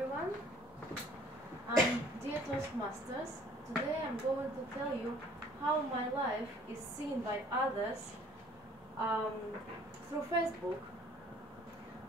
everyone. I'm dear Toastmasters. Today I'm going to tell you how my life is seen by others um, through Facebook.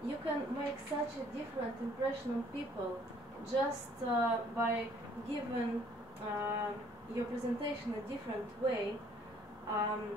You can make such a different impression on people just uh, by giving uh, your presentation a different way. Um,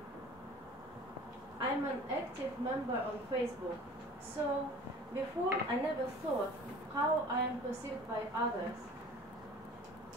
I'm an active member on Facebook, so before I never thought how I am perceived by others.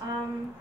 Um,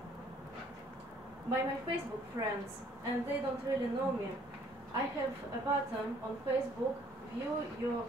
by my Facebook friends, and they don't really know me. I have a button on Facebook, view your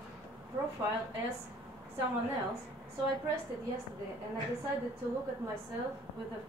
profile as someone else, so I pressed it yesterday and I decided to look at myself with the,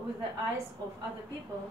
with the eyes of other people.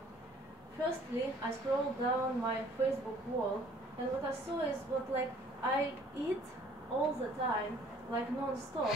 Firstly, I scrolled down my Facebook wall and what I saw is what like I eat all the time, like non-stop,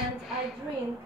and I drink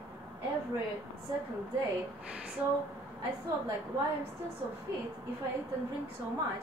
every second day. So I thought like, why I'm still so fit if I eat and drink so much?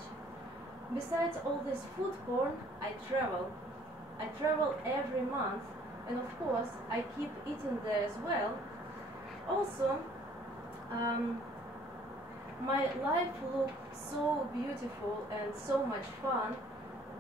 Besides all this food porn, I travel. I travel every month, and of course, I keep eating there as well. Also, um, my life looks so beautiful and so much fun.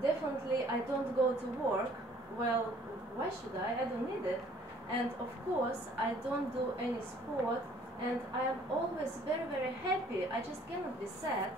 Definitely, I don't go to work. Well, why should I? I don't need it. And of course, I don't do any sport, and I am always very, very happy. I just cannot be sad.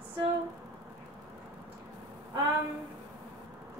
So, um,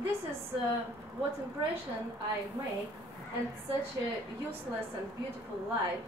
this is uh, what impression I make and such a useless and beautiful life.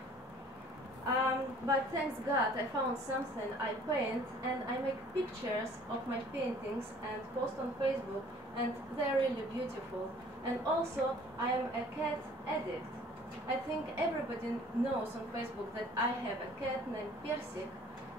Um, but thanks God I found something I paint and I make pictures of my paintings and post on Facebook and they're really beautiful. And also I am a cat addict. I think everybody knows on Facebook that I have a cat named Persik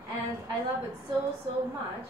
and I love it so so much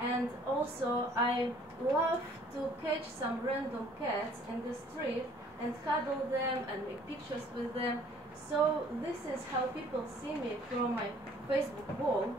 and also I love to catch some random cats in the street and cuddle them and make pictures with them. So this is how people see me from my Facebook wall.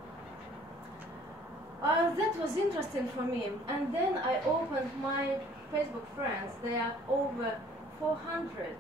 Uh, that was interesting for me. And then I opened my Facebook friends. They are over 400.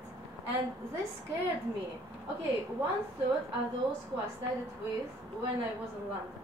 And this scared me. Okay, one third are those who I studied with when I was in London.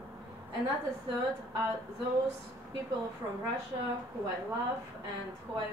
Another third are those people from Russia who I love and who I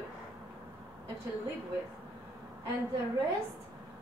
actually live with. And the rest,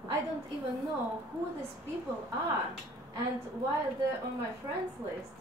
I don't even know who these people are and why they're on my friends list.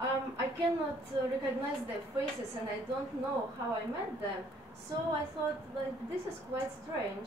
Um, I cannot uh, recognize their faces and I don't know how I met them. So I thought, like, this is quite strange.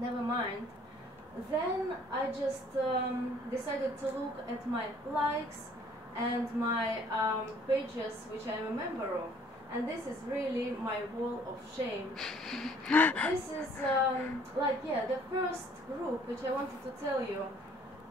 Never mind. Then I just um, decided to look at my likes and my um, pages which I'm a member of. And this is really my wall of shame. this is um, like, yeah, the first group which I wanted to tell you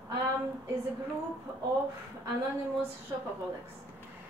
um, is a group of anonymous shopaholics.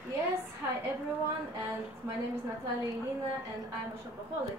Yes, hi everyone, and my name is Natalia Ilina, and I'm a shopaholic.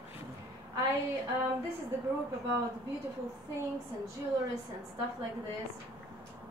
I, um, this is the group about beautiful things and jewelries and stuff like this.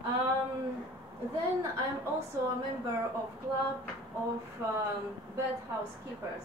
Um, then I'm also a member of club of um, bed housekeepers.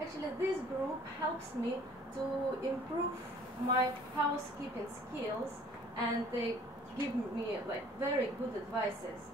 Actually, this group helps me to improve my housekeeping skills and they give me like very good advices.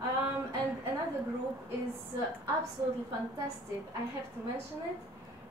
Um, and another group is uh, absolutely fantastic. I have to mention it.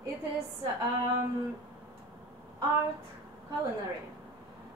It is um, art culinary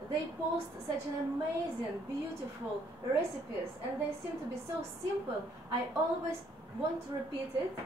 they post such an amazing, beautiful recipes and they seem to be so simple. I always want to repeat it,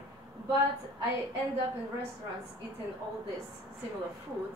but I end up in restaurants eating all this similar food.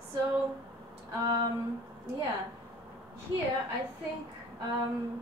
So, um, yeah, here I think um,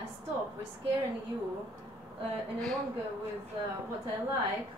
I stop with scaring you uh, any longer with uh, what I like.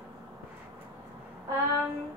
Um,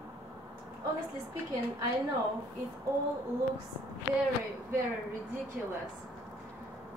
honestly speaking, I know it all looks very, very ridiculous.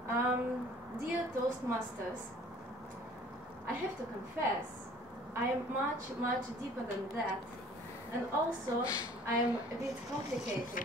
Um, dear Toastmasters, I have to confess, I am much, much deeper than that. And also, I am a bit complicated.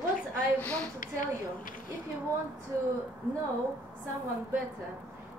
What I want to tell you, if you want to know someone better,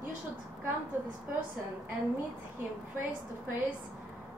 you should come to this person and meet him face to face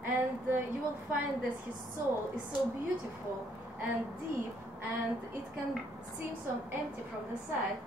and uh, you will find that his soul is so beautiful and deep and it can seem so empty from the side,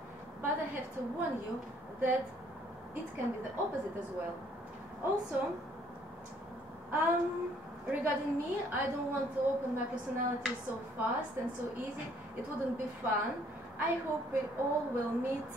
but I have to warn you that it can be the opposite as well. Also, um, regarding me, I don't want to open my personality so fast and so easy. It wouldn't be fun. I hope we all will meet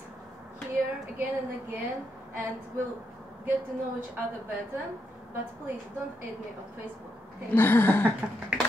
here again and again and we'll get to know each other better. But please don't add me on Facebook. Thank you.